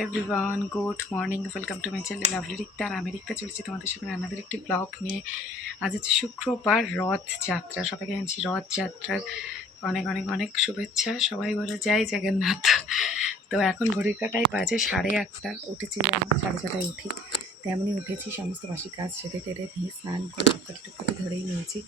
Hello everyone, good morning, welcome to my channel, lovely Rikta আর আমি রিক্তা চলছি তোমাদের সামনে রান্নাদের একটি ব্লগ নিয়ে। আজ হচ্ছে শুক্রবার রথযাত্রা সবাইকে জানছি রথযাত্রার অনেক অনেক অনেক শুভেচ্ছা, সবাই বলে যাই জগন্নাথ। তো এখন ঘড়ির কাটায় বাজে সাড়ে আটটা, উঠেছি যেমন সাড়ে ছটায় উঠি, তেমনই উঠেছি, সমস্ত বাসি কাজ সেরে টেরে নিয়ে স্নান করে টুকটাকি টুকটাকি ধরেই নিয়েছি।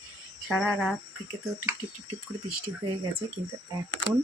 সারা রাত থেকে তো টিপ টিপ টিপ করে বৃষ্টি হয়ে গেছে, কিন্তু এখন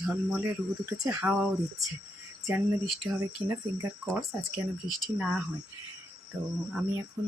ঝলমলে রোদ উঠেছে, হাওয়াও দিচ্ছে। জানি না বৃষ্টি হবে কি না ফিঙ্গার কস আজকে যেন বৃষ্টি না হয়। তো আমি এখন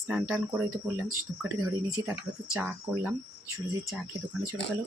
স্নান টান করেই তো বললাম ধূপকাঠি ধরিয়ে নিয়েছি, তারপরে তো চা করলাম। সুরজিৎ চা খেয়ে দোকানে চলে গেলো।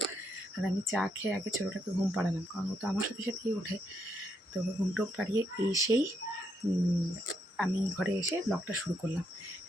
আর আমি চা খেয়ে আগে ছোটোটাকে ঘুম পাড়ালাম, কারণ ও তো আমার সাথে সাথেই ওঠে। তো ঘুমটোপ পাড়িয়ে এসেই আমি ঘরে এসে ব্লগটা শুরু করলাম।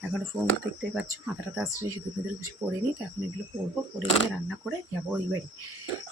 এখন ফোন দেখতেই পাচ্ছ মাথাটাতে আসছে সিঁদুর মিঁদুর কিছু পরে নিই তো এখন এগুলো পরবো পরে নিয়ে রান্না করে যাব ওই বাড়ি,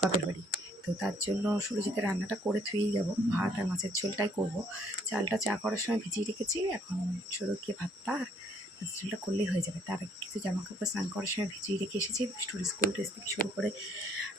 বাপের বাড়ি। তো তার জন্য সুরজিতে রান্নাটা করে থুয়েই যাব, ভাত আর মাছের ঝোলটাই করব। চালটা চা করার সময় ভিজিয়ে রেখেছি, এখন গিয়ে ভাতটা মাছের করলেই হয়ে যাবে। তার আগে কিছু জামা কাপড় স্নান করার সময় ভিজিয়ে রেখে এসেছি। স্টোর, স্কুল ড্রেস থেকে শুরু করে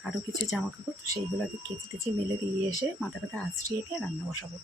আরও কিছু জামা কাপড় তো সেইগুলো আগে কেচে টেচে মেলে দিয়ে এসে মাথা ব্যথা আশ্রিয়ে দিয়ে রান্না বসাবো।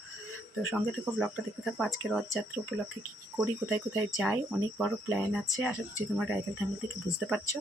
তো সঙ্গে থেকে ব্লগটা দেখতে থাকো। আজকে রথযাত্রা উপলক্ষে কী কী করি, কোথায় কোথায় যাই, অনেক বড় প্ল্যান আছে। আশা করছি তোমার টাইটেল থামলে থেকে বুঝতে পারছ।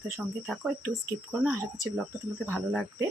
তো সঙ্গে থাকো, একটু স্কিপ করো না। আশা করছি ব্লগটা তোমাদের ভালো লাগবে।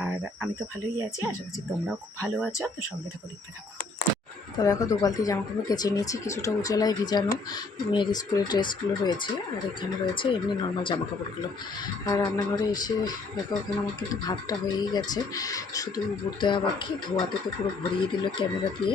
আর আমি তো ভালোই আছি। আশা করছি তোমরাও খুব ভালো আছো। তো সঙ্গে থাকো, দেখতে থাকো। তো দেখো দু বালতি জামা কাপড় কেচে নিয়েছি, কিছুটা উজালায় ভিজানো। মেয়ের স্কুলের ড্রেসগুলো রয়েছে, আর এখানে রয়েছে এমনি নর্মাল জামা কাপড়গুলো আর রান্নাঘরে এসে দেখো ওখানে আমার কিন্তু ভাতটা হয়েই গেছে। শুধু উপর দেওয়া বাকি, ধোয়াতে তো পুরো ভরিয়ে দিল ক্যামেরা দিয়ে।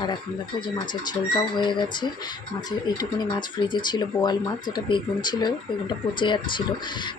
আর এখন দেখো যে মাছের ঝোলটাও হয়ে গেছে। মাছের, এইটুকুনি মাছ ফ্রিজে ছিল, বোয়াল মাছ, যেটা বেগুন ছিল, বেগুনটা পচে যাচ্ছিল।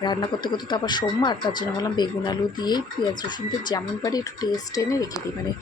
রান্না করতে করতে তো আবার সোমবার, তার জন্য বললাম বেগুন আলু দিয়েই পেঁয়াজ রসুন দিয়ে যেমন পারি একটু টেস্ট এনে রেখে দিই। মানে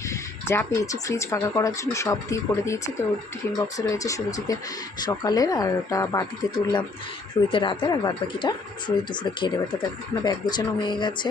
যা পেয়েছি ফ্রিজ ফাঁকা করার জন্য সব দিয়ে করে দিয়েছি। তো টিফিন বক্সে রয়েছে সুরজিতের সকালের আর ওটা বাটিতে তুললাম সুরিতে রাতের আর বাদ বাকিটা সুরি দুপুরে খেয়ে নেবে। তো এখানে ব্যাগ গোছানো হয়ে গেছে।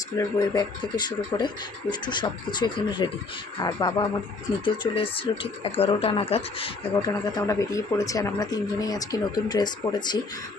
স্কুলের বইয়ের ব্যাগ থেকে শুরু করে দুষ্টু সব কিছু এখানে রেডি আর বাবা আমার নিতেও চলে এসেছিল ঠিক এগারোটা নাগাদ। এগারোটা নাগাদ আমরা বেরিয়ে পড়েছি আর আমরা তিনজনেই আজকে নতুন ড্রেস পরেছি।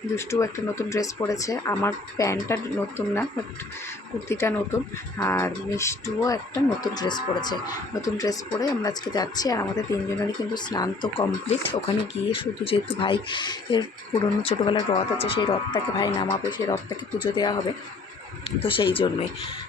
দুষ্টু একটা নতুন ড্রেস পরেছে। আমার প্যান্টটা নতুন না বাট কুর্তিটা নতুন। আর মিষ্টুও একটা নতুন ড্রেস পরেছে। নতুন ড্রেস পরে আমরা আজকে যাচ্ছি আমাদের তিনজনেরই কিন্তু স্নান তো কমপ্লিট ওখানে গিয়ে শুধু যেহেতু ভাই এর পুরনো ছোটোবেলার রথ আছে, সেই রথটাকে ভাই নামাবে, সেই রথটাকে পুজো দেওয়া হবে। তো সেই জন্যই আর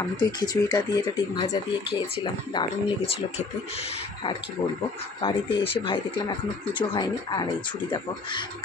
আমি তো এই খিচুড়িটা দিয়ে এটা ডিম ভাজা দিয়ে খেয়েছিলাম, দারুণ লেগেছিলো খেতে। আর কি বলব? বাড়িতে এসে ভাই দেখলাম এখনও পুজো হয়নি। আর এই ছুরি দেখো,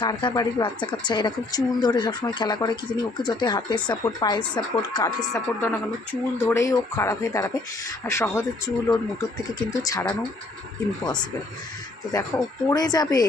কার কার বাড়ির বাচ্চা কাচ্চা এরকম চুল ধরে সবসময় খেলা করে কি জানি, ওকে যত হাতের সাপোর্ট পায়ের সাপোর্ট কাঁধের সাপোর্ট দাও না কেন চুল ধরেই ও খারাপ হয়ে দাঁড়াবে। আর সহজে চুল ওর মুঠোর থেকে কিন্তু ছাড়ানো ইম্পসিবল তো দেখো, ও পড়ে যাবে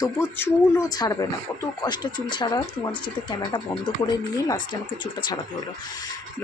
তবু চুলও ছাড়বে না। কত কষ্টে চুল ছাড়া তোমাদের সাথে ক্যামেরাটা বন্ধ করে নিয়ে লাস্টে আমাকে চুলটা ছাড়াতে হলো।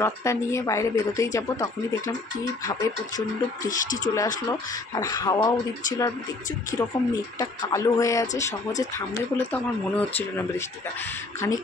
রথটা নিয়ে বাইরে বেরোতেই যাব, তখনই দেখলাম কীভাবে প্রচণ্ড বৃষ্টি চলে আসলো আর হাওয়াও দিচ্ছিল আর দেখছ কীরকম মেঘটা কালো হয়ে আছে, সহজে থামবে বলে তো আমার মনে হচ্ছিল না বৃষ্টিটা। খানিক,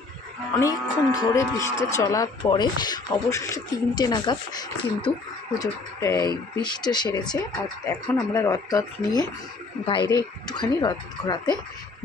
অনেকক্ষণ ধরে বৃষ্টিটা চলার পরে অবশেষে তিনটে নাগাদ কিন্তু পুজোর বৃষ্টিটা সেরেছে আর এখন আমরা রথ টথ নিয়ে বাইরে একটুখানি রথ ঘোরাতে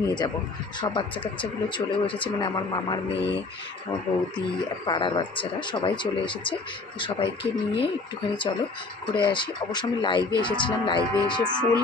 নিয়ে যাব। সব বাচ্চা কাচ্চাগুলো চলেও এসেছে মানে আমার মামার মেয়ে, আমার বৌদি পাড়ার বাচ্চারা সবাই চলে এসেছে। তো সবাইকে নিয়ে একটুখানি চলো ঘুরে আসি। অবশ্য আমি লাইভে এসেছিলাম। লাইভে এসে ফুল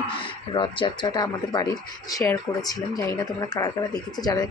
রথযাত্রাটা আমাদের বাড়ির শেয়ার করেছিলাম। জানি না তোমরা কারা কারা দেখেছ। যারা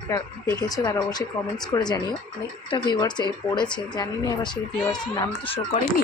দেখেছ তারা অবশ্যই কমেন্টস করে জানিও। অনেকটা ভিউয়ার্স পড়েছে। জানি না এবার সেই ভিউয়ার্সের নাম তো শো করেনি।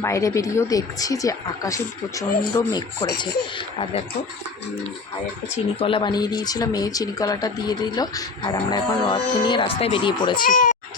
বাইরে বেরিয়েও দেখছি যে আকাশে প্রচণ্ড মেঘ করেছে। আর দেখো উম, ভাই একটা চিনি কলা বানিয়ে দিয়েছিল মেয়ে চিনিকলাটা দিয়ে দিল আর আমরা এখন রথ নিয়ে রাস্তায় বেরিয়ে পড়েছি।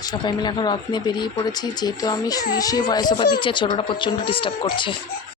সবাই মিলে এখন রথ নিয়ে বেরিয়ে পড়েছি যেহেতু আমি শুয়ে শুয়ে ভয়েস ওভার দিচ্ছি ছোটোটা প্রচণ্ড ডিস্টার্ব করছে।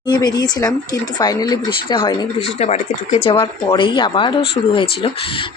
নিয়ে বেরিয়েছিলাম কিন্তু ফাইনালি বৃষ্টিটা হয়নি। বৃষ্টিটা বাড়িতে ঢুকে যাওয়ার পরেই আবারও শুরু হয়েছিল।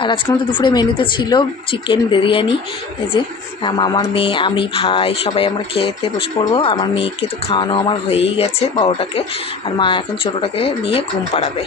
আর আজকে আমাদের দুপুরে মেনুতে ছিল চিকেন বিরিয়ানি এই যে আম, আমার মেয়ে আমি ভাই সবাই আমরা খেতে বসে পড়ব। আমার মেয়েকে তো খাওয়ানো আমার হয়েই গেছে বড়োটাকে। আর মা এখন ছোটোটাকে নিয়ে ঘুম পাড়াবে।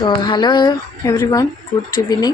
তো হ্যালো এভরিওয়ান, গুড ইভিনিং।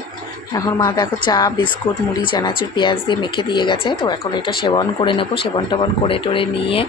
এখন মা দেখো চা, বিস্কুট, মুড়ি, চানাচুর, পেঁয়াজ দিয়ে মেখে দিয়ে গেছে। তো এখন এটা সেবন করে নেব, সেবন টেবন করে টোরে নিয়ে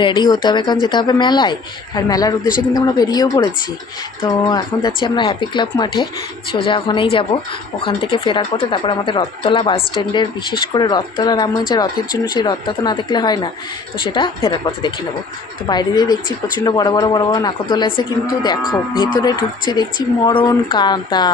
রেডি হতে হবে, কারণ যেতে হবে মেলায়। আর মেলার উদ্দেশ্যে কিন্তু আমরা বেরিয়েও পড়েছি। তো এখন যাচ্ছি আমরা হ্যাপি ক্লাব মাঠে, সোজা ওখানেই যাব। ওখান থেকে ফেরার পথে তারপর আমাদের রথতলা বাস স্ট্যান্ডের, বিশেষ করে রথতলা নাম হয়েছে রথের জন্য সেই রথটা তো না দেখলে হয় না। তো সেটা ফেরার পথে দেখে নেব। তো বাইরে দিয়ে দেখছি প্রচণ্ড বড় বড় বড় বড় নাকরদোলা আছে কিন্তু দেখো, ভেতরে ঢুকছে, দেখছি মরণ কাদা।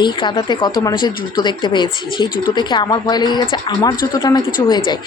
এই কাদাতে কত মানুষের জুতো দেখতে পেয়েছি। সেই জুতো দেখে আমার ভয় লেগে গেছে, আমার জুতোটা না কিছু হয়ে যায়।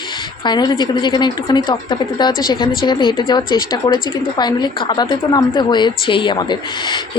ফাইনালি যেখানে যেখানে একটুখানি তক্তা পেতে দেওয়া আছে, সেখানে সেখানে হেঁটে যাওয়ার চেষ্টা করেছি, কিন্তু ফাইনালি কাদাতে তো নামতে হয়েছেই আমাদের।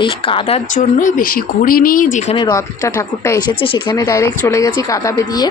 এই কাদার জন্যই বেশি ঘুরিনি, যেখানে রথটা, ঠাকুরটা এসেছে, সেখানে ডাইরেক্ট চলে গেছি কাদা বেরিয়ে।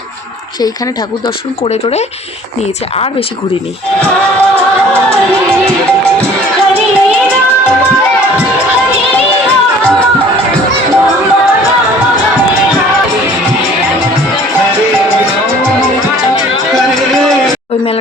সেইখানে ঠাকুর দর্শন করে টোরে নিয়েছে, আর বেশি ঘুরিনি।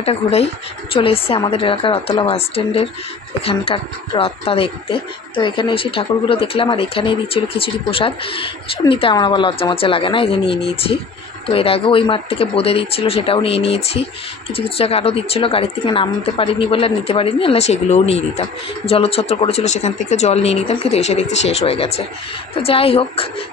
মেলাটা ঘুরেই চলে এসেছে আমাদের এলাকার রথতলা বাস স্ট্যান্ডের এখানকার রথটা দেখতে। তো এখানে এসে ঠাকুরগুলো দেখলাম আর এখানেই দিচ্ছিল খিচুড়ি প্রসাদ। এসব নিতে আমার আবার লজ্জা মজ্জা লাগে না, এই যে নিয়ে নিয়েছি। তো এর আগেও ওই মাঠ থেকে বোঁদে দিচ্ছিল, সেটাও নিয়ে নিয়েছি। কিছু কিছু জায়গা আরও দিচ্ছিল, গাড়ির থেকে নামতে পারিনি বলে আর নিতে পারিনি না সেগুলোও নিয়ে নিতাম। জলছত্র করেছিল, সেখান থেকে জল নিয়ে নিতাম, কিন্তু এসে দেখতে শেষ হয়ে গেছে। তো যাই হোক,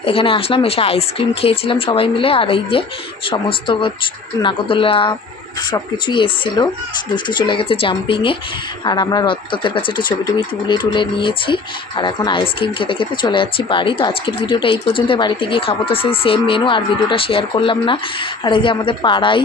এখানে আসলাম, এসে আইসক্রিম খেয়েছিলাম সবাই মিলে, আর এই যে সমস্ত নাগরদোলা সব কিছুই এসেছিল। দুষ্টু চলে গেছে জাম্পিংয়ে আর আমরা রত্ততের কাছে একটু ছবি টবি তুলে টুলে নিয়েছি। আর এখন আইসক্রিম খেতে খেতে চলে যাচ্ছি বাড়ি। তো আজকের ভিডিওটা এই পর্যন্ত বাড়িতে গিয়ে খাব তো সেই সেম মেনু আর ভিডিওটা শেয়ার করলাম না। আর এই যে আমাদের পাড়ায়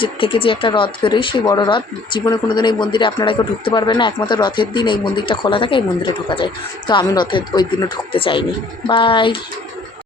যে থেকে যে একটা রথ বেরোয়, সেই বড় রথ। জীবনে কোনোদিন এই মন্দিরে আপনারা কেউ ঢুকতে পারবেন না। একমাত্র রথের দিন এই মন্দিরটা খোলা থাকে, এই মন্দিরে ঢোকা যায়। তো আমি রথের ওই দিনও ঢুকতে চাইনি। বাই